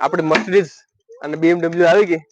આપણી મર્સિડીઝ અને BMW આવી ગઈ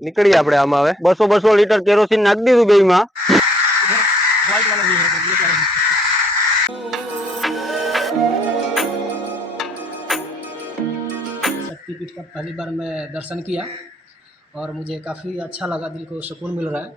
નીકળીએ આપણે આમાં હવે બસો બસો લીટર કેરોસીન નાખી દીધું બે માં शक्तिपीठ का पहली बार मैं दर्शन किया और मुझे काफ़ी अच्छा लगा दिल को सुकून मिल रहा है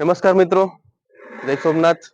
નમસ્કાર મિત્રો જય સોમનાથ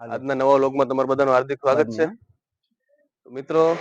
આજના નવા લોકમાં તમારું બધાનું હાર્દિક સ્વાગત છે તો મિત્રો,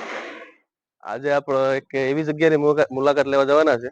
આજે આપણે એક એવી જગ્યાની મુલાકાત લેવા જવાના છે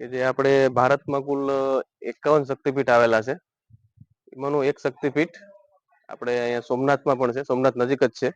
કે જે આપણે ભારતમાં કુલ એકાવન શક્તિપીઠ આવેલા છે. એમાંનું એક શક્તિપીઠ આપણે અહીંયા સોમનાથમાં પણ છે, સોમનાથ નજીક જ છે,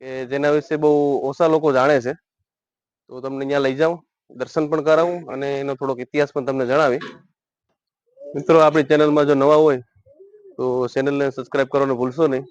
કે જેના વિશે બહુ ઓછા લોકો જાણે છે. તો તમને અહીંયા લઈ જાઉં, દર્શન પણ કરાવું અને એનો થોડોક ઇતિહાસ પણ તમને જણાવી. મિત્રો, આપણી ચેનલમાં જો નવા હોય તો ચેનલને સબસ્ક્રાઇબ કરવાનું ભૂલશો નહીં.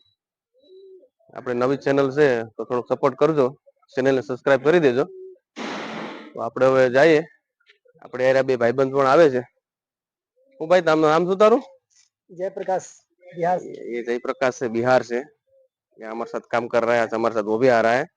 આપણે નવી ચેનલ છે તો થોડોક સપોર્ટ કરજો. ચેનલને સબસ્ક્રાઇબ કરી દેજો. તો આપણે હવે જઈએ. આપણે યાર બે ભાઈબંધ પણ આવે છે. હું ભાઈ તમને નામ શું તારું? જયપ્રકાશ બિહાર. એ જયપ્રકાશ છે બિહાર છે. એ અમારા સાથે કામ કર રહ્યા છે અમારા સાથે ઊભી આ રહ્યા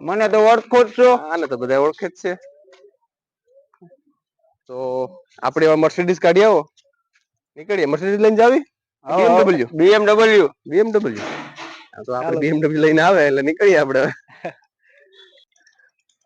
મને તો ઓળખો જ છો. આને તો બધા ઓળખે જ છે. તો આપણે મર્સિડીઝ કાઢી આવો. નીકળીએ. મર્સિડીઝ લઈને જાવી? BMW? BMW. BMW. તો આપણે બીએમડબલ્યુ લઈને આવે એટલે નીકળીએ આપણે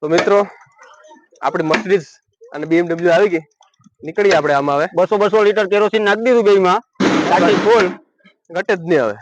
તો મિત્રો આપણે મર્સિડીઝ અને બીએમડબલ્યુ આવી ગઈ. નીકળીએ આપણે આમાં હવે. બસો બસો લીટર કેરોસીન નાખી દીધું બે માં. ટાંકી ફૂલ ઘટે જ નહીં હવે.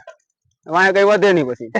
વાય કઈ વધે નહીં પછી.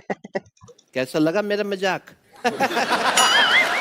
કેસો લગા મેરા મજાક.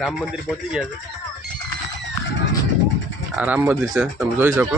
રામ મંદિર પહોંચી ગયા છે. આ રામ મંદિર છે, તમે જોઈ શકો.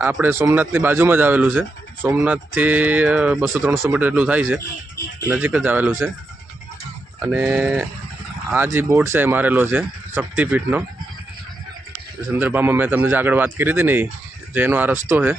આપણે સોમનાથની બાજુમાં જ આવેલું છે. સોમનાથથી બસો ત્રણસો મીટર એટલું થાય છે. નજીક જ આવેલું છે. અને આ જે બોર્ડ છે એ મારેલો છે, શક્તિપીઠનો. સંદર્ભામાં મેં તમને જે આગળ વાત કરી હતી ને જે એનો આ રસ્તો છે,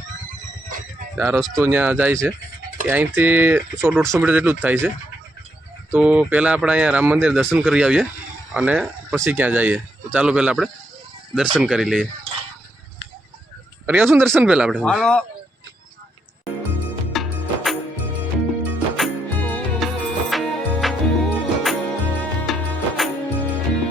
આ રસ્તો ત્યાં જાય છે. એ અહીંથી સો દોઢસો મીટર જેટલું જ થાય છે. તો પહેલાં આપણે અહીંયા રામ મંદિર દર્શન કરી આવીએ. અને પછી ક્યાં જઈએ? તો ચાલો પહેલાં આપણે દર્શન કરી લઈએ. કરી આવશું દર્શન પહેલાં આપણે? હાલો.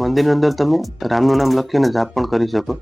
મંદિરની અંદર તમે રામનું નામ લખીને જાપ પણ કરી શકો.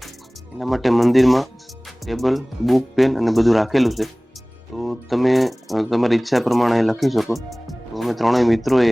એના માટે મંદિરમાં ટેબલ, બુક, પેન અને બધું રાખેલું છે. તો તમે તમારી ઈચ્છા પ્રમાણે લખી શકો. તો અમે ત્રણેય મિત્રોએ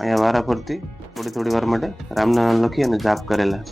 અહીંયા વારા ફરતી થોડી થોડી વાર માટે રામના નામ લખી અને જાપ કરેલા.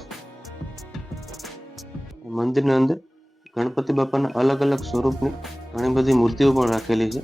મંદિરની અંદર ગણપતિ બાપાના અલગ અલગ સ્વરૂપની ઘણી બધી મૂર્તિઓ પણ રાખેલી છે.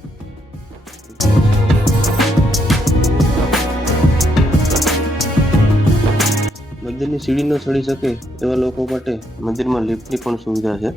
મંદિરની સીડી ન ચડી શકે એવા લોકો માટે મંદિરમાં લિફ્ટની પણ સુવિધા છે.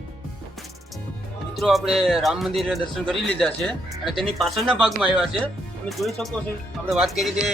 મિત્રો આપણે રામ મંદિરે દર્શન કરી લીધા છે અને તેની પાછળના ભાગમાં આવ્યા છે. તમે જોઈ શકો છો આપણે વાત કરી છે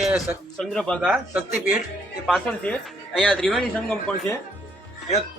ચંદ્રભાગા શક્તિપીઠ એ પાછળ છે. અહીંયા ત્રિવેણી સંગમ પણ છે.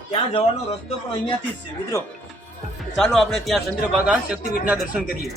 ત્યાં જવાનો રસ્તો પણ અહીંયાથી જ છે મિત્રો. ચાલો આપણે ત્યાં ચંદ્રભાગા શક્તિપીઠના દર્શન કરીએ.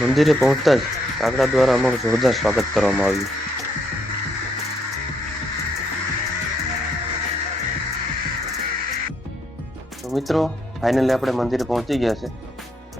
મંદિરે પહોંચતા જ કાગડા દ્વારા અમારું જોરદાર સ્વાગત કરવામાં આવ્યું. મિત્રો ફાઇનલી આપણે મંદિરે પહોંચી ગયા છે.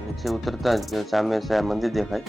નીચે ઉતરતા જ સામે મંદિર દેખાય.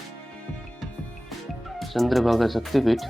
ચંદ્રભાગા શક્તિપીઠ.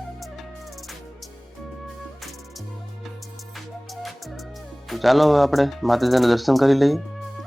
ચાલો હવે આપણે માતાજીના દર્શન કરી લઈએ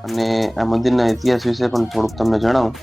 અને આ મંદિરના ઇતિહાસ વિશે પણ થોડુંક તમને જણાવું.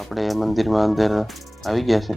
આપણે મંદિરમાં અંદર આવી ગયા છે.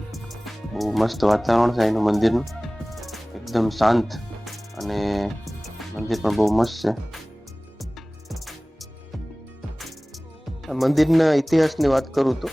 બહુ મસ્ત વાતાવરણ છે એનું મંદિરનું. એકદમ શાંત અને મંદિર પણ બહુ મસ્ત છે. મંદિરના ઇતિહાસની વાત કરું તો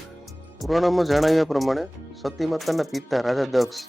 પુરાણોમાં જણાવ્યા પ્રમાણે સતી માતાના પિતા રાજા દક્ષ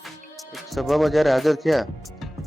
એક સભામાં જ્યારે હાજર થયા,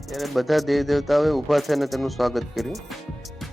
ત્યારે બધા દેવ દેવતાઓએ ઊભા થઈને તેમનું સ્વાગત કર્યું.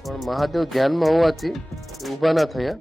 પણ મહાદેવ ધ્યાનમાં હોવાથી ઊભા ના થયા.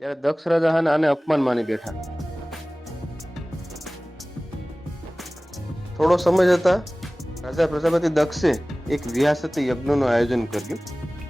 ત્યારે દક્ષ રાજા આને અપમાન માની બેઠા. થોડો સમય જતા રાજા પ્રજાપતિ દક્ષે એક વિહાસતી યજ્ઞનું આયોજન કર્યું.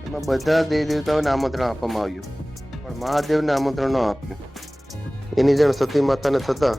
એમાં બધા દેવ દેવતાઓને આમંત્રણ આપવામાં આવ્યું. પણ મહાદેવને આમંત્રણ ન આપ્યું. એની જાણ સતી માતાને થતા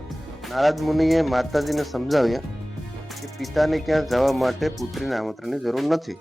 નારાજ મુનિએ માતાજીને સમજાવ્યા કે પિતાને ક્યાં જવા માટે પુત્રીને આમંત્રણની જરૂર નથી.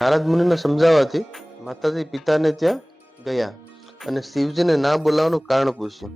નારાજ મુનિને સમજાવવાથી માતાજી પિતાને ત્યાં ગયા અને શિવજીને ના બોલાવવાનું કારણ પૂછ્યું.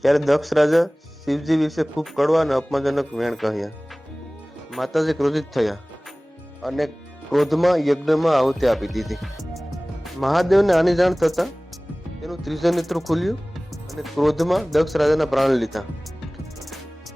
ત્યારે દક્ષ રાજા શિવજી વિશે ખૂબ કડવા અને અપમાનજનક વેણ કહ્યા. માતાજી ક્રોધિત થયા અને ક્રોધમાં યજ્ઞમાં આહુતિ આપી દીધી. મહાદેવને આની જાણ થતા તેનું ત્રીજું નેત્ર ખુલ્યું અને ક્રોધમાં દક્ષ રાજાના પ્રાણ લીધા.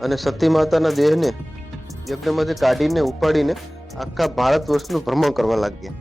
અને સતી માતાના દેહને યજ્ઞમાંથી કાઢીને ઉપાડીને આખા ભારત વર્ષનું ભ્રમણ કરવા લાગ્યા.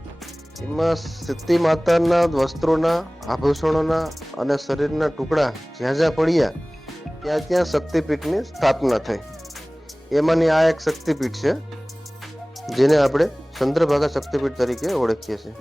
એમાં સતી માતાના વસ્ત્રોના, આભૂષણોના અને શરીરના ટુકડા જ્યાં જ્યાં પડ્યા, ત્યાં ત્યાં શક્તિપીઠની સ્થાપના થઈ. એમાંની આ એક શક્તિપીઠ છે, જેને આપણે ચંદ્રભાગા શક્તિપીઠ તરીકે ઓળખીએ છીએ.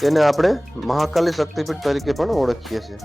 તેને આપણે મહાકાલી શક્તિપીઠ તરીકે પણ ઓળખીએ છીએ.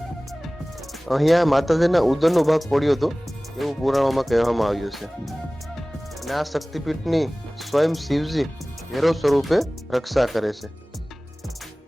અહીંયા માતાજીના ઉદરનો ભાગ પડ્યો હતો એવું પુરાણોમાં કહેવામાં આવ્યું છે. અને આ શક્તિપીઠની સ્વયં શિવજી ભૈરવ સ્વરૂપે રક્ષા કરે છે.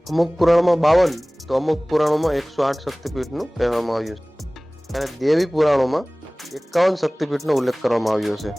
અમુક પુરાણોમાં બાવન, તો અમુક પુરાણોમાં એકસો આઠ શક્તિપીઠનું કહેવામાં આવ્યું છે. અને દેવી પુરાણોમાં એકાવન શક્તિપીઠનો ઉલ્લેખ કરવામાં આવ્યો છે.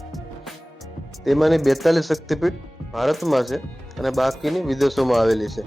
તેમાંની બેતાલીસ શક્તિપીઠ ભારતમાં છે અને બાકીની વિદેશોમાં આવેલી છે.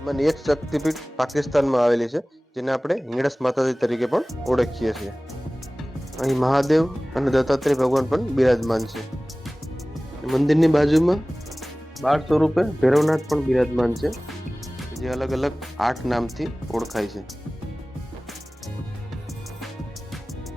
એમાંની એક શક્તિપીઠ પાકિસ્તાનમાં આવેલી છે, જેને આપણે હિંગળસ માતાજી તરીકે પણ ઓળખીએ છીએ. અહીં મહાદેવ અને દત્તાત્રેય ભગવાન પણ બિરાજમાન છે. મંદિરની બાજુમાં બાળ સ્વરૂપે ભૈરવનાથ પણ બિરાજમાન છે, જે અલગ અલગ આઠ નામથી ઓળખાય છે.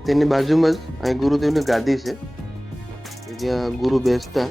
તેની બાજુમાં જ અહીં ગુરુદેવની ગાદી છે જ્યાં ગુરુ બેસતા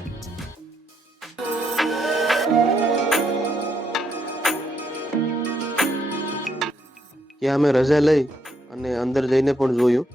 ત્યાં અમે રજા લઈ અને અંદર જઈને પણ જોયું.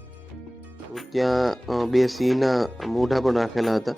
તો ત્યાં બે સિંહના મોઢા પણ રાખેલા હતા.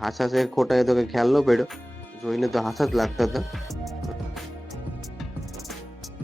હાસા છે ખોટા એ તો કઈ ખ્યાલ ન પડ્યો. જોઈને તો હાસા જ લાગતા હતા.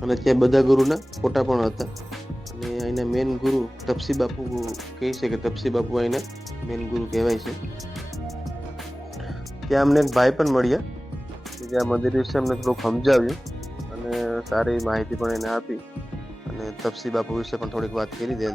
અને ત્યાં બધા ગુરુના ફોટા પણ હતા. અને અહીંના મેન ગુરુ તપસી બાપુ કહે છે કે તપસી બાપુ અહીંના મેન ગુરુ કહેવાય છે. ત્યાં અમને એક ભાઈ પણ મળ્યા, કે જે આ મંદિર વિશે અમને થોડુંક સમજાવ્યું અને સારી માહિતી પણ એને આપી. અને તપસી બાપુ વિશે પણ થોડીક વાત કરી દે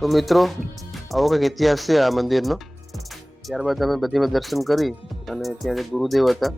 તો મિત્રો, આવો કંઈક ઇતિહાસ છે આ મંદિરનો. ત્યારબાદ અમે બધીમાં દર્શન કરી અને ત્યાં જે ગુરુદેવ હતા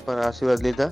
એના પર આશીર્વાદ લીધા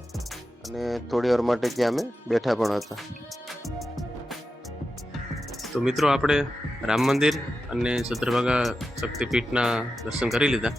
અને થોડી વાર માટે ત્યાં અમે બેઠા પણ હતા તો મિત્રો આપણે રામ મંદિર અને ચંદ્રભાગા શક્તિપીઠના દર્શન કરી લીધા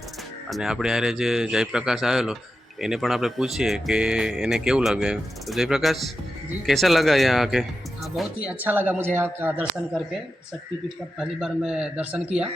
અને આપણે આરે જે જયપ્રકાશ આવેલો એને પણ આપણે પૂછીએ કે એને કેવું લાગે તો જયપ્રકાશ जी कैसा लगा यहाँ आके हाँ बहुत ही अच्छा लगा मुझे यहाँ का दर्शन करके शक्तिपीठ का पहली बार मैं दर्शन किया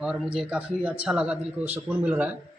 और मुझे काफ़ी अच्छा लगा दिल को सुकून मिल रहा है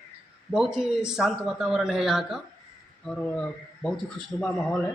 बहुत ही शांत वातावरण है यहाँ का और बहुत ही खुशनुमा माहौल है।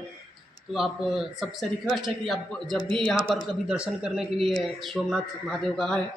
तो आप सबसे रिक्वेस्ट है कि आप जब भी यहाँ पर कभी दर्शन करने के लिए सोमनाथ महादेव का आए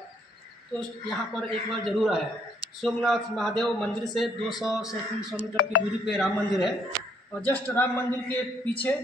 तो यहाँ पर एक बार ज़रूर आए। सोमनाथ महादेव मंदिर से 200 से 300 मीटर की दूरी पे राम मंदिर है और जस्ट राम मंदिर के पीछे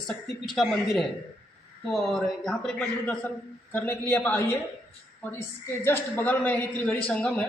शक्तिपीठ का मंदिर है। तो और यहाँ पर एक बार ज़रूर दर्शन करने के लिए आप आइए और इसके जस्ट बगल में ही त्रिवेणी संगम है।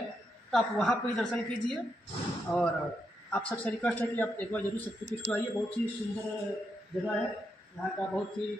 तो आप वहाँ पर ही दर्शन कीजिए और आप सबसे रिक्वेस्ट है कि आप एक बार जरूर शक्तिपीठ को आइए बहुत ही सुंदर जगह है यहाँ का बहुत ही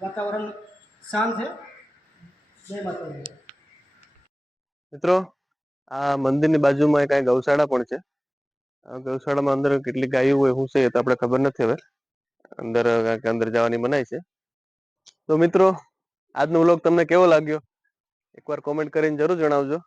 वातावरण शांत है जय माता दी મિત્રો આ મંદિરની બાજુમાં કઈ ગૌશાળા પણ છે આ ગૌશાળામાં અંદર કેટલી ગાયો હોય શું છે એ તો આપણે ખબર નથી હવે અંદર કારણ કે અંદર જવાની મનાઈ છે તો મિત્રો આજનો વ્લોગ તમને કેવો લાગ્યો એકવાર કોમેન્ટ કરીને જરૂર જણાવજો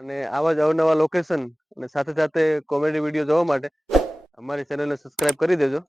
અને આવા જ અવનવા લોકેશન અને સાથે સાથે કોમેડી વીડિયો જોવા માટે અમારી ચેનલને સબસ્ક્રાઇબ કરી દેજો.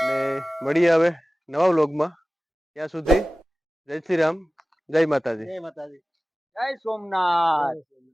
અને મળીએ હવે નવા વ્લોગમાં ત્યાં સુધી જય શ્રી રામ, જય માતાજી. જય માતાજી. જય સોમનાથ.